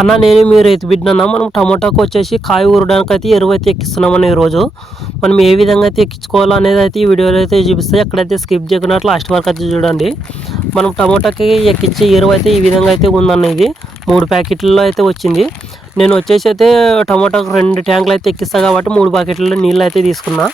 అన్న నేను మీరు రైతు అన్న మనం టమాటాకు వచ్చేసి కాయ ఊరడానికి అయితే ఎరువు అయితే ఎక్కిస్తున్నామన్న ఈరోజు మనం ఏ విధంగా అయితే ఎక్కించుకోవాలో అనేది అయితే ఈ వీడియోలో అయితే చూపిస్తాయి ఎక్కడైతే స్కిప్ చేయకున్నట్లు లాస్ట్ వరకు అయితే చూడండి. మనం టమాటాకి ఎక్కించే ఎరువు అయితే ఈ విధంగా అయితే ఉందన్న ఇది. మూడు ప్యాకెట్లలో అయితే వచ్చింది. నేను వచ్చేసి అయితే టమాటాకు రెండు ట్యాంకులు అయితే ఎక్కిస్తాను కాబట్టి మూడు ప్యాకెట్లలో నీళ్ళు అయితే తీసుకున్నా.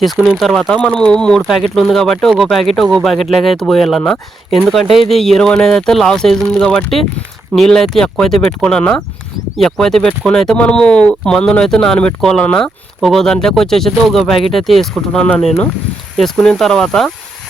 తీసుకున్న తర్వాత మనము మూడు ప్యాకెట్లు ఉంది కాబట్టి ఒక్కో ప్యాకెట్ ఒక్కో ప్యాకెట్ లేక అయితే పోయాలన్న. ఎందుకంటే ఇది ఎరువు అనేది అయితే లావ్ సైజు ఉంది కాబట్టి నీళ్ళు అయితే ఎక్కువ అయితే పెట్టుకోనన్నా. ఎక్కువ అయితే పెట్టుకుని అయితే మనము మందును అయితే నానబెట్టుకోవాలన్నా. ఒక దాంట్లోకి వచ్చేసి అయితే ఒక ప్యాకెట్ అయితే వేసుకుంటున్నాను నేను. వేసుకున్న తర్వాత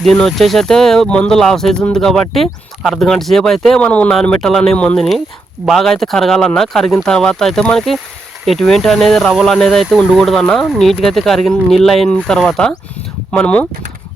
దీన్ని వచ్చేసి అయితే మందు లాస్ అవుతుంది కాబట్టి అర్ధ గంట సేపు అయితే మనం నానబెట్టాలనే మందుని బాగా అయితే కరగాలన్నా. కరిగిన తర్వాత అయితే మనకి ఎటువంటి అనేది రవ్వలు అనేది అయితే ఉండకూడదన్నా. నీట్గా అయితే కరిగిన నీళ్ళు అయిన తర్వాత మనము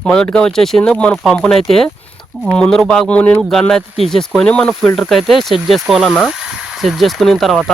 మొదటిగా వచ్చేసింది మన పంపునైతే ముందర భాగముని గన్ అయితే తీసేసుకొని మనం ఫిల్టర్కి అయితే సెట్ చేసుకోవాలన్నా. సెట్ చేసుకున్న తర్వాత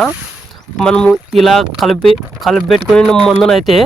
మనము ఇలా కలిపి కలిపెట్టుకుని ముందునైతే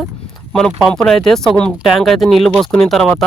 మందునైతే పంపునైతే సగం ట్యాంక్ అయితే నీళ్ళు పోసుకున్న తర్వాత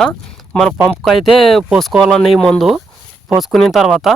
మన పంపుకు అయితే పోసుకోవాలన్న ఈ మందు. పోసుకున్న తర్వాత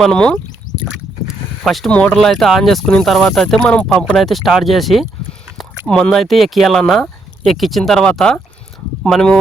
మనము ఫస్ట్ మోటార్లు అయితే ఆన్ చేసుకున్న తర్వాత అయితే మనం పంపును అయితే స్టార్ట్ చేసి మందు అయితే ఎక్కియాలన్నా. ఎక్కించిన తర్వాత మనము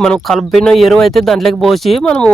మనం కలిపిన ఎరువు అయితే దాంట్లోకి పోసి మనము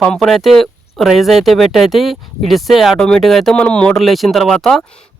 పంపునైతే రైజ్ అయితే పెట్టి అయితే ఇడిస్తే ఆటోమేటిక్గా అయితే మనం మోటార్లు వేసిన తర్వాత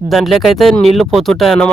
దాంట్లోకి అయితే నీళ్ళు పోతుంటాయి అన్న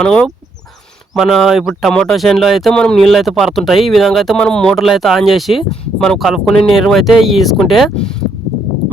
మన ఇప్పుడు టమాటో చేనులో అయితే మనం నీళ్ళు అయితే పడుతుంటాయి ఈ విధంగా అయితే మనం మోటార్లు అయితే ఆన్ చేసి మనం కలుపుకునే నీరు అయితే తీసుకుంటే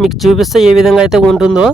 మీకు చూపిస్తే ఏ విధంగా అయితే ఉంటుందో.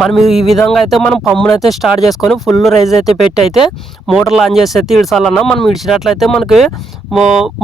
మనం ఈ విధంగా అయితే మనం పంపును అయితే స్టార్ట్ చేసుకొని ఫుల్ రైజ్ అయితే పెట్టి అయితే మోటార్ ఆన్ చేసి అయితే ఇడిచాలన్నా మనం ఇడిచినట్లయితే మనకి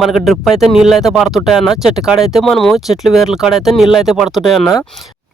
మనకి డ్రిప్ అయితే నీళ్ళు అయితే పడుతుంటాయన్న చెట్టు కాడ అయితే మనము చెట్లు వేర్ల కాడ అయితే నీళ్ళు అయితే పడుతుంటాయన్న.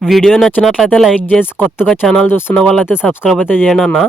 వీడియో నచ్చినట్లయితే లైక్ చేసి కొత్తగా ఛానల్ చూస్తున్న వాళ్ళైతే సబ్స్క్రైబ్ అయితే చేయండి అన్న.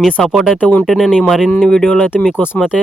మీ సపోర్ట్ అయితే ఉంటే నేను ఈ మరిన్ని వీడియోలు అయితే మీకోసం అయితే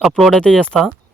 అప్లోడ్ అయితే చేస్తాను